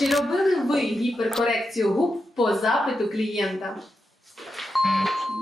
Чи робили ви гіперкорекцію губ по запиту клієнта?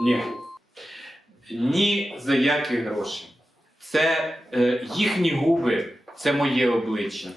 Ні. Ні за які гроші. Це е, їхні губи, це моє обличчя.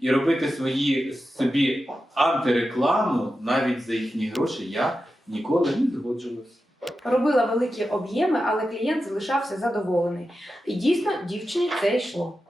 І робити свої собі антирекламу навіть за їхні гроші я ніколи не згоджувався. Робила великі об'єми, але клієнт залишався задоволений. І дійсно дівчині це йшло.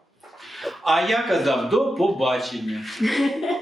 А я казав до побачення.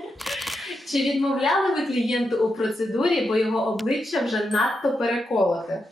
Чи відмовляли ви клієнту у процедурі, бо його обличчя вже надто переколоте?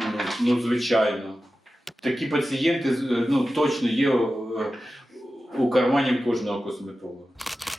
Ну, ну, звичайно. Такі пацієнти ну, точно є е, у кармані кожного косметолога.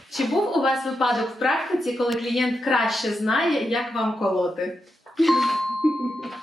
Чи був у вас випадок в практиці, коли клієнт краще знає, як вам колоти?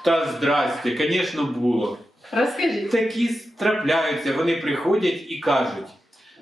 Та здрасте, звісно, було. Розкажіть. Такі трапляються, вони приходять і кажуть: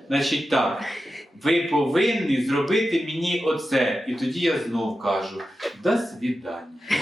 значить так, ви повинні зробити мені оце. І тоді я знов кажу: до свідання.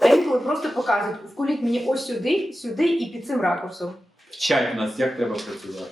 А інколи просто показують, вколіть мені ось сюди, сюди і під цим ракурсом. Вчать нас, як треба працювати.